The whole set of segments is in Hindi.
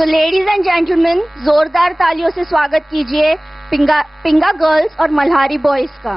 तो लेडीज़ एंड जेंटलमैन जोरदार तालियों से स्वागत कीजिए पिंगा पिंगा गर्ल्स और मल्हारी बॉयज़ का।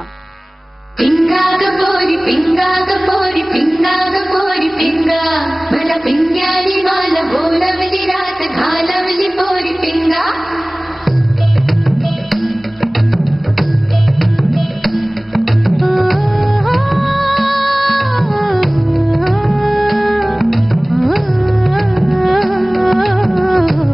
पिंगा कपोरी पिंगा कपोरी पिंगा कपोरी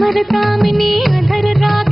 मने मर राम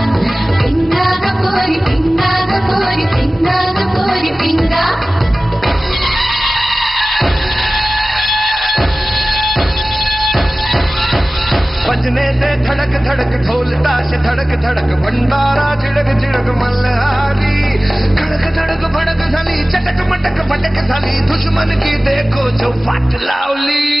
बजने से धड़क धड़क ढोलता से धड़क धड़क भंडारा झिड़क झिड़क मल्हारी। खड़क धड़क भड़क झाली चटक मटक भटक झाली दुश्मन की देखो जो फाट लावली।